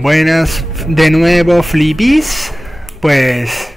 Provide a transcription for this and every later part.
Buenas de nuevo, flipis. Pues,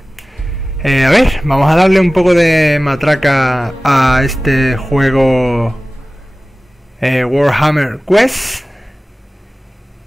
eh, a ver, vamos a darle un poco de matraca a este juego eh, Warhammer Quest.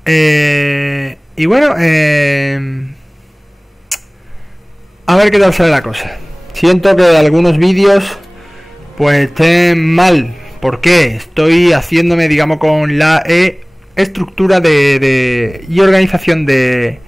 Eh, y bueno, a ver qué tal sale la cosa. Siento que algunos vídeos pues estén mal. ¿Por qué? Estoy haciéndome, digamos, con la e estructura de, de y organización de,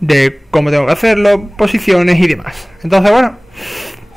de cómo tengo que hacerlo, posiciones y demás. Entonces, bueno,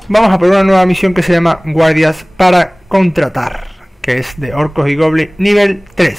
vamos a por una nueva misión que se llama Guardias para contratar, que es de Orcos y Goblins nivel 3.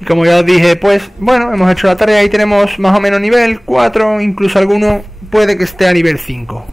Y como ya os dije, pues bueno, hemos hecho la tarea y tenemos más o menos nivel 4, incluso alguno puede que esté a nivel 5.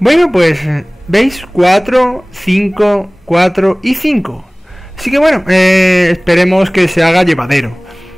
Bueno, pues veis 4, 5, 4 y 5. Así que bueno, eh, esperemos que se haga llevadero.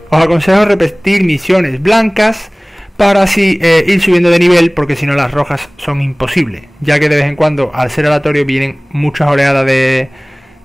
Os aconsejo repetir misiones blancas para así eh, ir subiendo de nivel, porque si no las rojas son imposibles, ya que de vez en cuando, al ser aleatorio, vienen muchas oleadas de,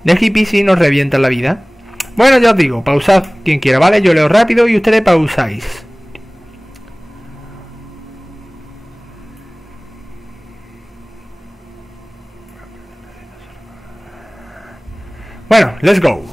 de hippies y nos revientan la vida. Bueno, ya os digo, pausad quien quiera, ¿vale? Yo leo rápido y ustedes pausáis. Bueno, let's go.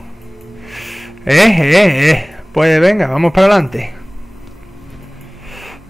Eh, eh, eh. Pues venga, vamos para adelante.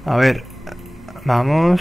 A ver, vamos.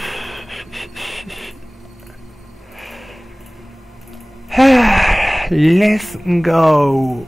Let's go.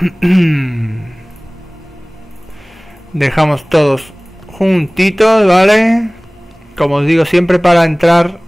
Dejamos todos juntitos, ¿vale? Como os digo siempre para entrar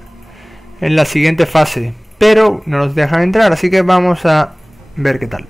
en la siguiente fase. Pero no nos dejan entrar, así que vamos a ver qué tal.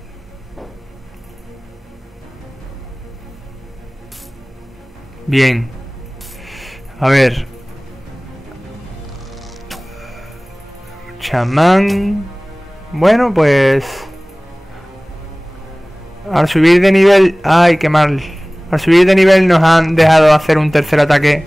Bien. A ver. Chamán. Bueno, pues... Al subir de nivel... Ay, qué mal. Al subir de nivel nos han dejado hacer un tercer ataque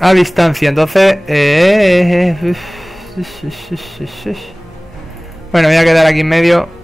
a distancia. Entonces... Eh, eh, eh, bueno, voy a quedar aquí en medio.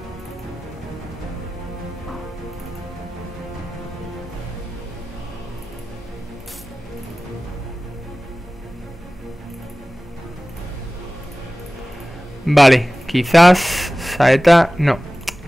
Vale, quizás saeta... No,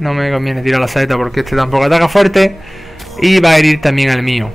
no me conviene tirar la saeta porque este tampoco ataca fuerte. Y va a herir también al mío.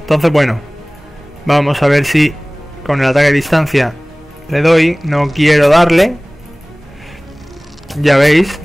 Entonces, bueno. Vamos a ver si con el ataque a distancia le doy. No quiero darle. Ya veis.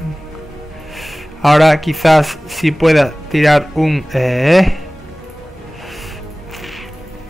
Ahora quizás si pueda tirar un... Eh...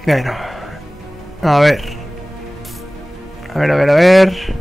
Bueno. A ver. A ver, a ver, a ver.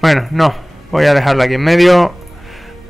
Bueno, no. Voy a dejarla aquí en medio.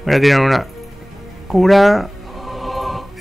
Voy a tirar una cura.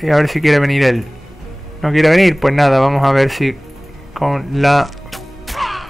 Y a ver si quiere venir él. ¿No quiere venir? Pues nada, vamos a ver si con la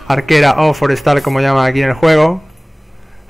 arquera o forestal, como llama aquí en el juego.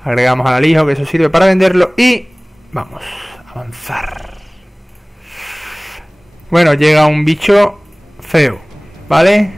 Agregamos al alijo, que eso sirve para venderlo. Y vamos a avanzar. Bueno, llega un bicho feo, ¿vale?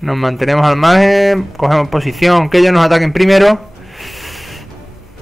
Nos mantenemos al margen, cogemos posición, que ellos nos ataquen primero.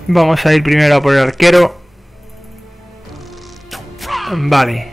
Vamos a ir primero a por el arquero. Vale.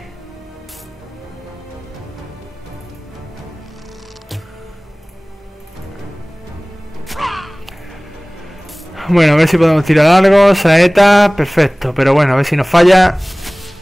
Bueno, a ver si podemos tirar algo. Saeta, perfecto. Pero bueno, a ver si nos falla.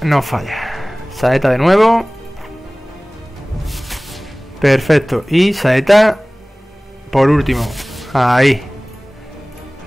No falla. Saeta de nuevo. Perfecto. Y saeta por último. Ahí.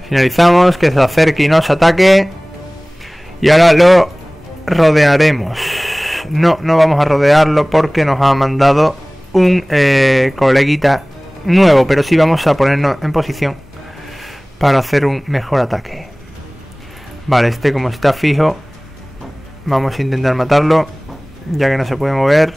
Finalizamos. Que se acerque y nos ataque. Y ahora lo rodearemos. No, no vamos a rodearlo porque nos ha mandado un eh, coleguita nuevo. Pero sí vamos a ponernos en posición para hacer un mejor ataque. Vale, este como está fijo, vamos a intentar matarlo, ya que no se puede mover.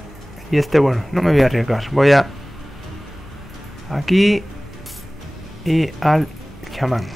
Y este, bueno, no me voy a arriesgar. Voy a... Aquí. Y al chamán.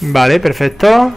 Vale, perfecto.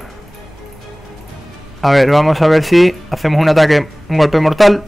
A ver, vamos a ver si hacemos un ataque, un golpe mortal.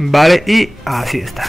Vale, y así está.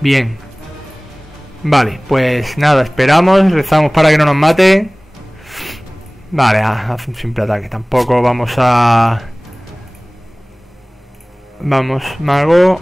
Bien. Vale, pues nada, esperamos, rezamos para que no nos mate. Vale, ah, hace un simple ataque, tampoco vamos a... Vamos, mago.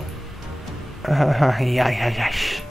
Ay, ay, ay, ay.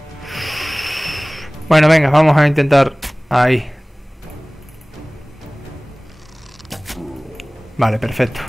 Bueno, venga, vamos a intentar... Ahí. Vale, perfecto.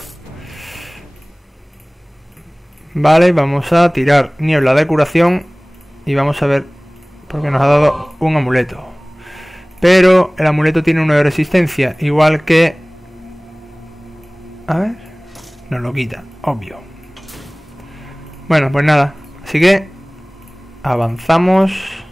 Vale, vamos a tirar niebla de curación y vamos a ver porque nos ha dado un amuleto. Pero el amuleto tiene una de resistencia, igual que... A ver... Nos lo quita, obvio. Bueno, pues nada. Así que... Avanzamos.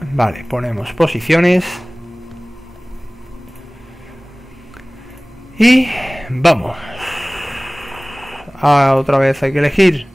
Vale, ponemos posiciones. Y vamos. Ah, otra vez hay que elegir.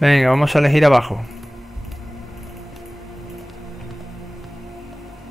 Venga, vamos a elegir abajo.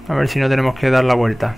A ver si no tenemos que dar la vuelta.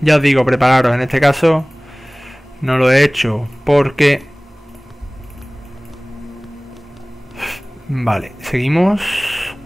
Ya os digo, prepararos. En este caso no lo he hecho porque... Vale, seguimos.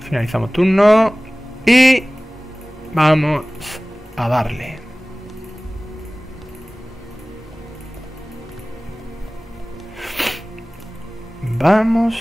Finalizamos turno. Y... Vamos a darle. Vamos.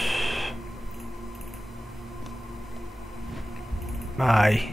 Ahí.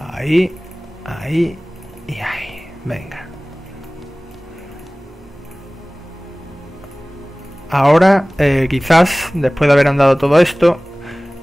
Ahí. Ahí. Y ahí. Venga. Ahora, eh, quizás, después de haber andado todo esto,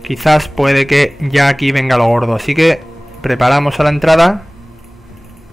quizás puede que ya aquí venga lo gordo. Así que preparamos a la entrada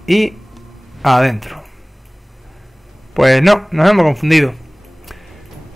y adentro. Pues no, nos hemos confundido.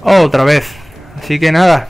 Otra vez. Así que nada.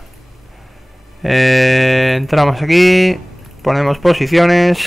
Eh, entramos aquí. Ponemos posiciones.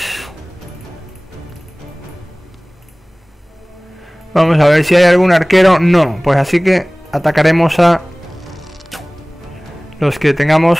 Vamos a ver si hay algún arquero. No, pues así que atacaremos a los que tengamos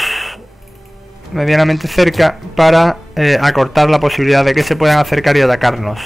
medianamente cerca para eh, acortar la posibilidad de que se puedan acercar y atacarnos.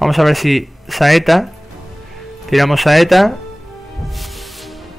Vamos a ver si saeta. Tiramos saeta.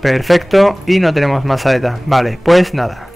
Perfecto. Y no tenemos más saeta. Vale, pues nada.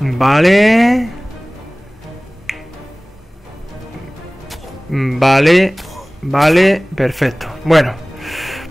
Vale. Vale. Vale. Perfecto. Bueno.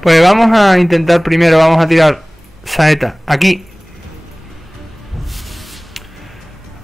Pues vamos a intentar primero, vamos a tirar saeta aquí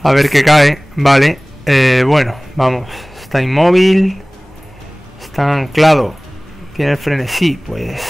A ver qué cae. Vale. Eh, bueno, vamos. Está inmóvil. Está anclado. Tiene el frenesí. Pues...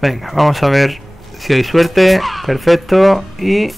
Venga, vamos a ver si hay suerte. Perfecto. Y...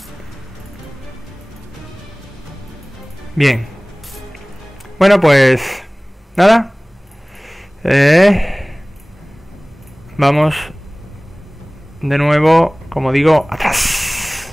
Bien. Bueno, pues... Nada. Eh, vamos de nuevo, como digo, atrás.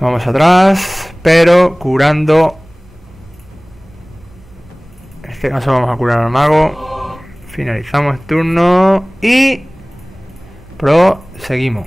Vamos atrás, pero curando... En este caso vamos a curar al mago. Finalizamos el turno y... Proseguimos.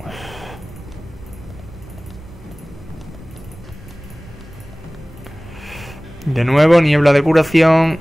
De nuevo, niebla de curación.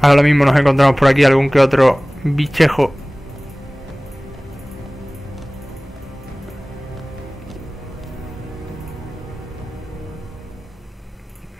Ahora mismo nos encontramos por aquí algún que otro bichejo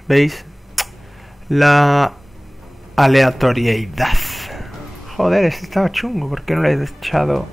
¿Veis? La aleatoriedad. Joder, este estaba chungo. ¿Por qué no le he echado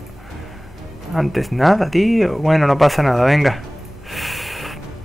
antes nada, tío? Bueno, no pasa nada, venga.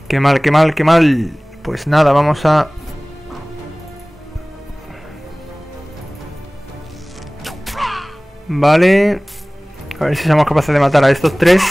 Qué mal, qué mal, qué mal. Pues nada, vamos a... Vale. A ver si somos capaces de matar a estos tres.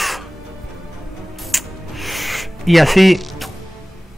Y así...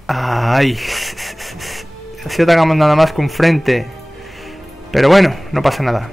Ay, Así atacamos nada más un frente. Pero bueno, no pasa nada.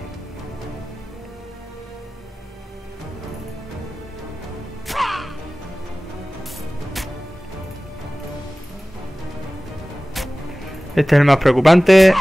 Este es el más preocupante.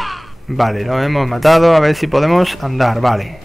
Vale, lo hemos matado. A ver si podemos andar. Vale.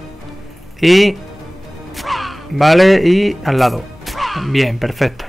Y... Vale, y al lado. Bien, perfecto.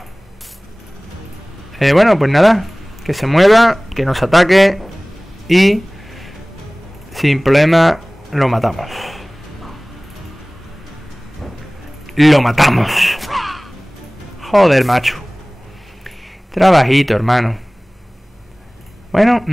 Eh, bueno, pues nada. Que se mueva, que nos ataque. Y sin problema lo matamos. Lo matamos. Joder, macho. Trabajito, hermano. Bueno.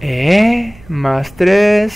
Eh, más 3.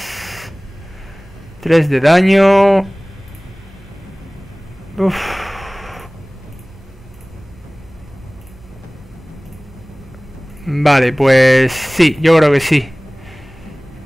3 de daño. Vale, pues sí, yo creo que sí.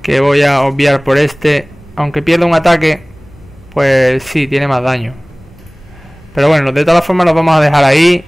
Que voy a obviar por este. Aunque pierda un ataque, pues sí, tiene más daño. Pero bueno, de todas formas los vamos a dejar ahí.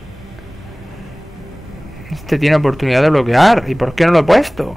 Este tiene oportunidad de bloquear. ¿Y por qué no lo he puesto?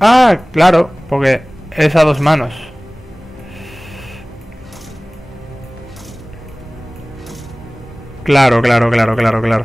Ah, claro, porque es a dos manos. Claro, claro, claro, claro, claro.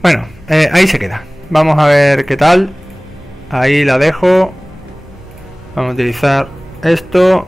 Bueno, eh, ahí se queda. Vamos a ver qué tal. Ahí la dejo. Vamos a utilizar esto.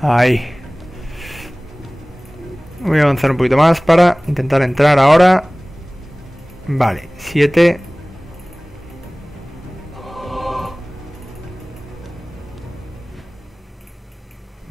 Ahí. Voy a avanzar un poquito más para intentar entrar ahora. Vale, 7.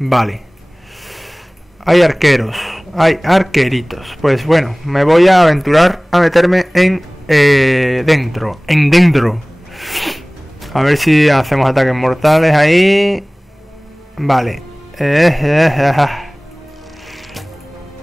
Vale. Hay arqueros. Hay arqueritos. Pues bueno, me voy a aventurar a meterme en eh, dentro. En dentro. A ver si hacemos ataques mortales ahí. Vale. Eh, eh,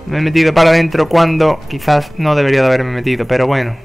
me he metido para adentro cuando quizás no debería de haberme metido, pero bueno.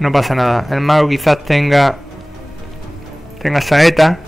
No pasa nada. El mago quizás tenga... Tenga saeta.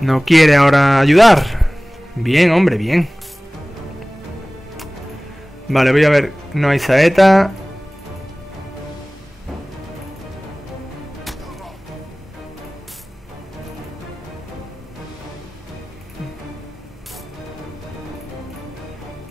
No quiere ahora ayudar. Bien, hombre, bien. Vale, voy a ver. No hay saeta.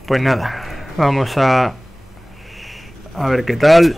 Pues nada, vamos a a ver qué tal.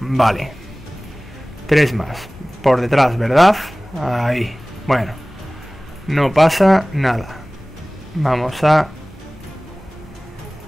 Vale. Tres más. Por detrás, ¿verdad? Ahí. Bueno. No pasa nada. Vamos a...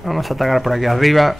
Vamos a atacar por aquí arriba.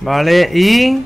Vale, y...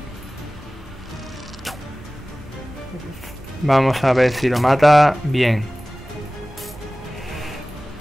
Vamos a ver si lo mata bien.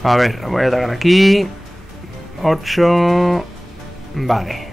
A ver, lo voy a atacar aquí. 8. Vale.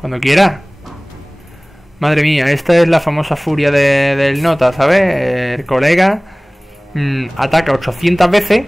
Cuando quiera. Madre mía, esta es la famosa furia del nota, ¿sabes? El colega mm, ataca 800 veces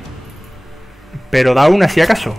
pero da una si acaso.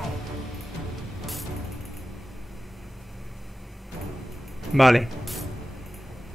Vale.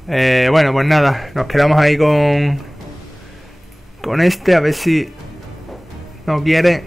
Eh, bueno, pues nada. Nos quedamos ahí con... Con este. A ver si... No quiere.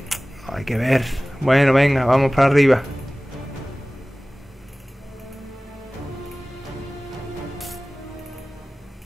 Hay que ver. Bueno, venga, vamos para arriba.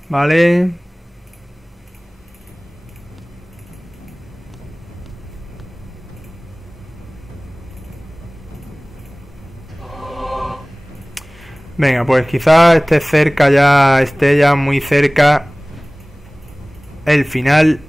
Vale. Venga, pues quizás esté cerca ya, esté ya muy cerca el final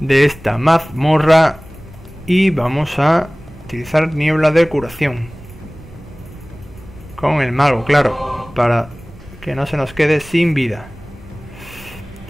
de esta mazmorra y vamos a utilizar niebla de curación con el mago, claro, para que no se nos quede sin vida.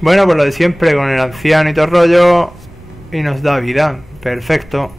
Bueno, pues lo de siempre con el anciano y todo rollo y nos da vida, perfecto.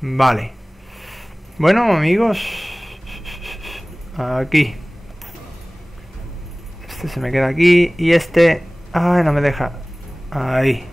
Vale. Bueno, amigos. Aquí. Este se me queda aquí. Y este... Ay, no me deja. Ahí.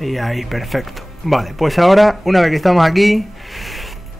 Y ahí, perfecto. Vale, pues ahora, una vez que estamos aquí,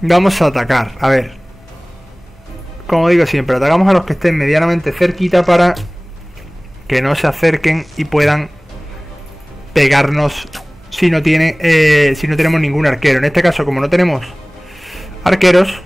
vamos a atacar. A ver. Como digo siempre, atacamos a los que estén medianamente cerquita para que no se acerquen y puedan pegarnos si no tiene eh, si no tenemos ningún arquero. En este caso, como no tenemos arqueros,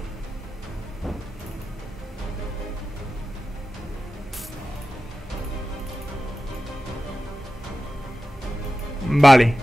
Vale.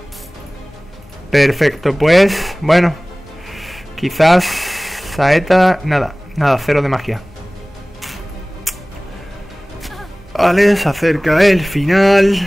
Perfecto, pues, bueno. Quizás saeta, nada, nada, cero de magia. Vale, se acerca el final.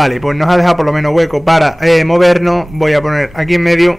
Vale, pues nos ha dejado por lo menos hueco para eh, movernos. Voy a poner aquí en medio.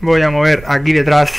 Voy a mover aquí detrás.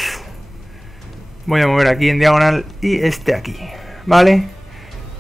Voy a mover aquí en diagonal y este aquí. Vale.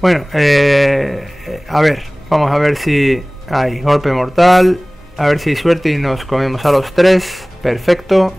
Bueno, eh, a ver. Vamos a ver si hay golpe mortal. A ver si hay suerte y nos comemos a los tres. Perfecto.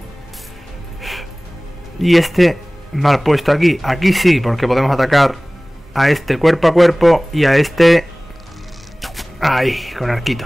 Y este mal puesto aquí. Aquí sí, porque podemos atacar a este cuerpo a cuerpo y a este... Ahí, con arquito.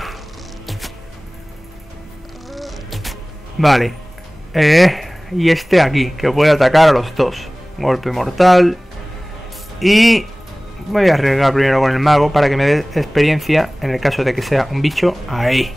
Vale. Eh, y este aquí, que puede atacar a los dos. Golpe mortal. Y voy a arriesgar primero con el mago para que me dé experiencia en el caso de que sea un bicho. Ahí.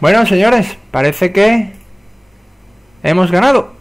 Bueno, señores, parece que hemos ganado.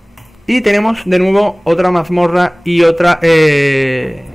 Y tenemos de nuevo otra mazmorra y otra eh,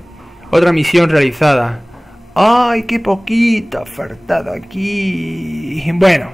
otra misión realizada. ¡Ay, qué poquita ofertado aquí! Bueno,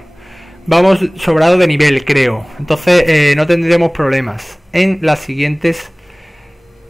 vamos sobrado de nivel, creo. Entonces eh, no tendremos problemas en las siguientes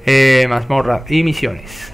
eh, mazmorras y misiones.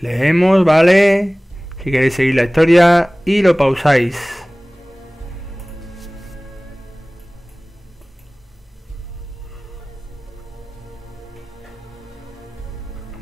Leemos, vale. Si queréis seguir la historia y lo pausáis.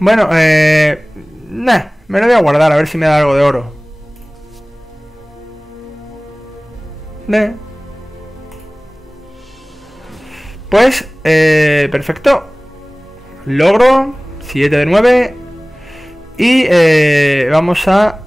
Bueno, eh... Me lo voy a guardar a ver si me da algo de oro. Pues, eh, perfecto. Logro 7 de 9 y eh, vamos a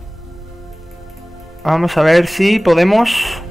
vamos a ver si podemos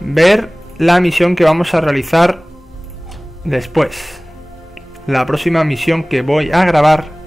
ver la misión que vamos a realizar después la próxima misión que voy a grabar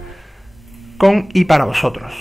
con y para vosotros.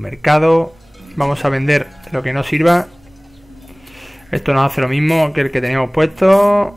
Mercado. Vamos a vender lo que nos sirva. Esto nos hace lo mismo que el que teníamos puesto.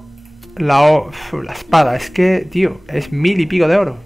La, la espada. Es que tío es mil y pico de oro.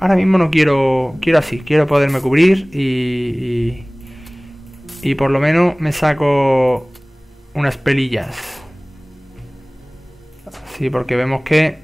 Ahora mismo no quiero, quiero así, quiero poderme cubrir y, y, por lo menos me saco unas pelillas. Sí, porque vemos que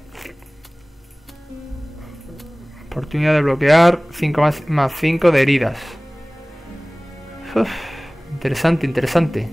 oportunidad de bloquear 5 más, más 5 de heridas. interesante, interesante.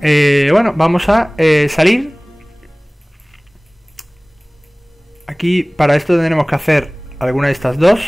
Eh, bueno, vamos a eh, salir. Aquí para esto tendremos que hacer alguna de estas dos.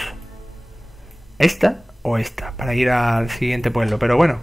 Esta o esta, para ir al siguiente pueblo. Pero bueno,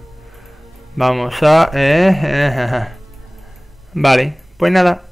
vamos a... Eh, vale, pues nada,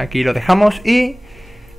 aquí lo dejamos y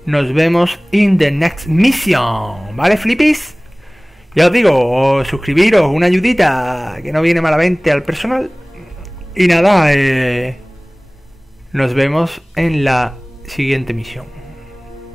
nos vemos in the next mission. ¿Vale, flippies? Ya os digo, suscribiros, una ayudita que no viene malamente al personal. Y nada, nos vemos en la siguiente misión.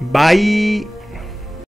Bye.